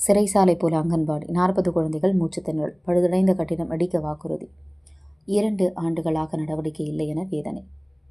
சிறைசாலை போல அங்கன்வாடி. நாற்பது குழந்தைகள் மூச்சுத்திணறல். பழுதடைந்த கட்டிடம் அடிக்க வாக்குறுதி. இரண்டு ஆண்டுகளாக நடவடிக்கை இல்லை என வேதனை.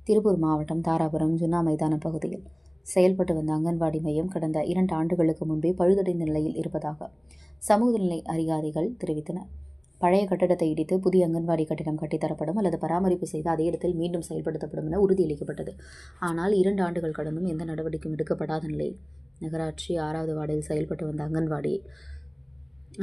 திருப்பூர் மாவட்டம் தாராபுரம் ஜுன்னா மைதான பகுதியில் செயல்பட்டு வந்த அங்கன்வாடி மையம் கடந்த இரண்டு ஆண்டுகளுக்கு முன்பே பழுதடைந்த நிலையில் இருப்பதாக சமூக நிலை அதிகாரிகள் தெரிவித்தனர். பழைய கட்டடத்தை இடித்து புதிய அங்கன்வாடி கட்டிடம் கட்டித்தரப்படும் அல்லது பராமரிப்பு செய்து அதே இடத்தில் மீண்டும் செயல்படுத்தப்படும் என உறுதியளிக்கப்பட்டது. ஆனால் இரண்டு ஆண்டுகள் கடந்தும் எந்த நடவடிக்கையும் எடுக்கப்படாத நிலையில் நகராட்சி ஆறாவது வார்டில் செயல்பட்டு வந்த அங்கன்வாடி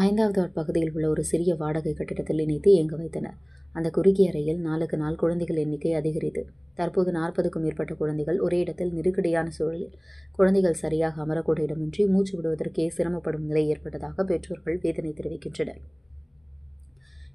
ஐந்தாவது வார்டு பகுதியில் உள்ள ஒரு சிறிய வாடகை கட்டிடத்தில் இணைத்து இயங்க வைத்தனர். அந்த குறுகிய அறையில் நாளுக்கு நாள் குழந்தைகள் எண்ணிக்கை அதிகரித்து தற்போது நாற்பதுக்கும் மேற்பட்ட குழந்தைகள் ஒரே இடத்தில் நெருக்கடியான சூழலில் குழந்தைகள் சரியாக அமரக்கூட இடமின்றி மூச்சு விடுவதற்கே சிரமப்படும் நிலை ஏற்பட்டதாக பெற்றோர்கள் வேதனை தெரிவிக்கின்றனர்.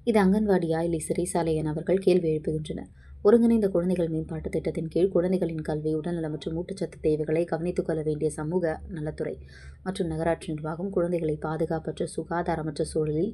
இது அங்கன்வாடியா இல்லை சிறைசாலை என அவர்கள் கேள்வி எழுப்புகின்றனர். ஒருங்கிணைந்த குழந்தைகள் மேம்பாட்டு திட்டத்தின் கீழ் குழந்தைகளின் கல்வி உடல்நலம் மற்றும் ஊட்டச்சத்து தேவைகளை கவனித்துக் கொள்ள வேண்டிய சமூக நலத்துறை மற்றும் நகராட்சி நிர்வாகம் குழந்தைகளை பாதுகாப்பற்ற சுகாதாரமற்ற சூழலில்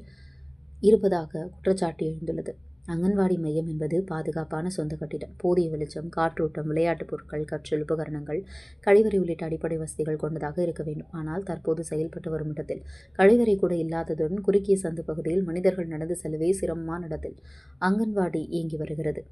இருப்பதாக குற்றச்சாட்டு எழுந்துள்ளது. அங்கன்வாடி மையம் என்பது பாதுகாப்பான சொந்த கட்டிடம். போதிய வெளிச்சம் காற்றோட்டம் விளையாட்டுப் பொருட்கள் கற்றல் உபகரணங்கள் கழிவறை உள்ளிட்ட அடிப்படை வசதிகள் கொண்டதாக இருக்க வேண்டும். ஆனால் தற்போது செயல்பட்டு வரும் இடத்தில் கழிவறை கூட இல்லாததுடன் குறுகிய சந்து பகுதியில் மனிதர்கள் நடந்து செல்லவே சிரமமான இடத்தில் அங்கன்வாடி இயங்கி வருகிறது.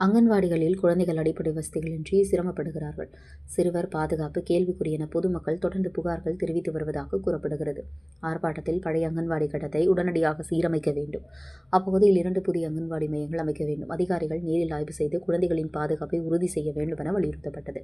அங்கன்வாடிகளில் குழந்தைகள் அடிப்படை வசதிகளின்றி சிரமப்படுகிறார்கள். சிறுவர் பாதுகாப்பு கேள்விக்குறி என பொதுமக்கள் தொடர்ந்து புகார்கள் தெரிவித்து வருவதாக கூறப்படுகிறது. ஆர்ப்பாட்டத்தில் பழைய அங்கன்வாடி கட்டத்தை உடனடியாக சீரமைக்க வேண்டும். அப்பகுதியில் இரண்டு புதிய அங்கன்வாடி மையங்கள் அமைக்க வேண்டும். அதிகாரிகள் நேரில் ஆய்வு செய்து குழந்தைகளின் பாதுகாப்பை உறுதி செய்ய வேண்டும் என வலியுறுத்தப்பட்டது.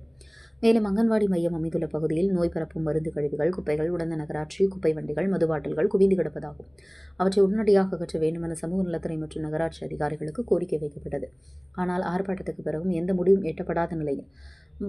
மேலும் அங்கன்வாடி மையம் அமைந்துள்ள பகுதியில் நோய் பரப்பும் மருந்து கழிவுகள் குப்பைகள் உடந்த நகராட்சி குப்பை வண்டிகள் மதுபாட்டில்கள் குவிந்து கிடப்பதாகும். அவற்றை உடனடியாக அகற்ற வேண்டும் என சமூக நலத்துறை மற்றும் நகராட்சி அதிகாரிகளுக்கு கோரிக்கை வைக்கப்பட்டது. ஆனால் ஆர்ப்பாட்டத்துக்கு பிறகும் எந்த முடிவும் எட்டப்படாத நிலையில்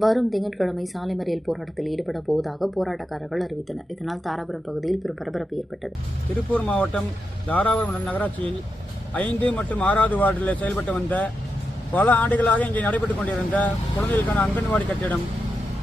வரும் திங்கட்கிழமை சாலை மறியல் போராட்டத்தில் ஈடுபட போவதாக போராட்டக்காரர்கள் அறிவித்தனர். இதனால் தாராபுரம் பகுதியில் பெரும் பரபரப்பு ஏற்பட்டது. திருப்பூர் மாவட்டம் தாராபுரம் நகராட்சியில் ஐந்து மற்றும் ஆறாவது வார்டில் செயல்பட்டு வந்த பல ஆண்டுகளாக இங்கே நடைபெற்றுக் கொண்டிருந்த குழந்தைகளுக்கான அங்கன்வாடி கட்டிடம்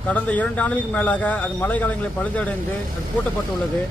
கடந்த இரண்டு ஆண்டுகளுக்கு மேலாக அது மழை காலங்களில் பழுதடைந்து அது பூட்டப்பட்டுள்ளது.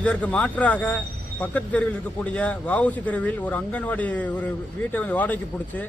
இதற்கு மாற்றாக பக்கத்து தெருவில் இருக்கக்கூடிய வஉசி தெருவில் ஒரு அங்கன்வாடி ஒரு வீட்டை வந்து வாடகைக்கு பிடிச்சி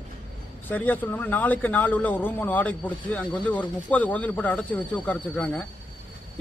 சரியாக சொல்லணும்னா நாளுக்கு நாள் உள்ள ஒரு ரூம் ஒன்று வாடகைக்கு பிடிச்சி அங்கே வந்து ஒரு முப்பது குழந்தைகள் போட்டு அடைச்சி வச்சு உட்காரச்சிருக்காங்க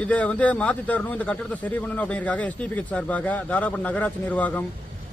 இதை வந்து மாற்றி தரணும் இந்த கட்டடத்தை சரி பண்ணணும் அப்படிங்கிறக்காக எஸ்டிபிக்கு சார்பாக தாராபுரம் நகராட்சி நிர்வாகம்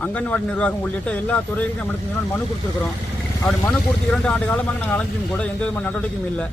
அங்கன்வாடி நிர்வாகம் உள்ளிட்ட எல்லா துறைகளுக்கும் நம்ம மனு கொடுத்துருக்குறோம். அப்படி மனு கொடுத்து இரண்டு ஆண்டு காலமாக நாங்கள் அலைஞ்சும் கூட எந்த விதமான நடவடிக்கையும் இல்லை.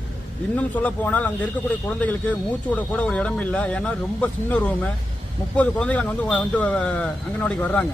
இன்னும் சொல்ல போனால் அங்கே இருக்கக்கூடிய குழந்தைகளுக்கு மூச்சு விட கூட ஒரு இடம் இல்லை. ஏன்னா ரொம்ப சின்ன ரூமு முப்பது குழந்தைகள் அங்கே வந்து வந்து அங்கன்வாடிக்கு வர்றாங்க.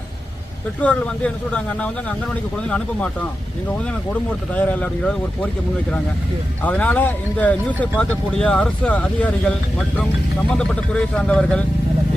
பெற்றோர்கள் வந்து என்ன சொல்கிறாங்க அண்ணா வந்து அங்கே அங்கன்வாடிக்கு குழந்தைங்க அனுப்ப மாட்டோம். நீங்கள் வந்து எனக்கு குடும்பத்தை தயாரா இல்லை அப்படிங்கிற ஒரு கோரிக்கை முன்வைக்கிறாங்க. அதனால் இந்த நியூஸை பார்க்கக்கூடிய அரசு அதிகாரிகள் மற்றும் சம்பந்தப்பட்ட துறையை சார்ந்தவர்கள்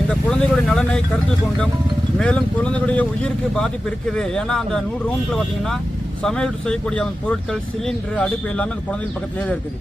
இந்த குழந்தைகளுடைய நலனை கருத்தில் கொண்டும் மேலும் குழந்தைகளுடைய உயிருக்கு பாதிப்பு இருக்குது. ஏன்னா அந்த நூறு ரூம்ல பார்த்தீங்கன்னா சமையல் செய்யக்கூடிய அந்த பொருட்கள் சிலிண்டர் அடுப்பு எல்லாமே அந்த குழந்தைகள் பக்கத்திலே தான் இருக்குது.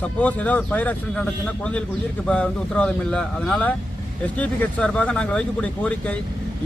சப்போஸ் ஏதாவது ஒரு ஃபயர் ஆக்சிடென்ட் நடந்துச்சுன்னா குழந்தைகளுக்கு உயிருக்கு வந்து உத்தரவாதம் இல்லை. அதனால் எஸ்டிபிகேட் சார்பாக நாங்கள் வைக்கக்கூடிய கோரிக்கை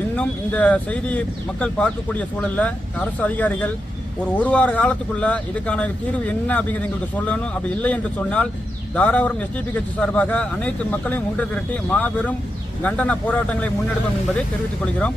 இன்னும் இந்த செய்தியை மக்கள் பார்க்கக்கூடிய சூழலில் அரசு அதிகாரிகள் ஒரு ஒரு வார காலத்துக்குள்ள இதுக்கான தீர்வு என்ன அப்படிங்கிறது எங்களுக்கு சொல்லணும். அப்படி இல்லை என்று சொன்னால் தாராபுரம் எஸ்டிபி கட்சி சார்பாக அனைத்து மக்களையும் ஒன்று திரட்டி மாபெரும் கண்டன போராட்டங்களை முன்னெடுப்போம் என்பதை தெரிவித்துக் கொள்கிறோம்.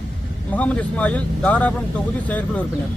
முகமது இஸ்மாயில் தாராபுரம் தொகுதி செயற்குழு உறுப்பினர்.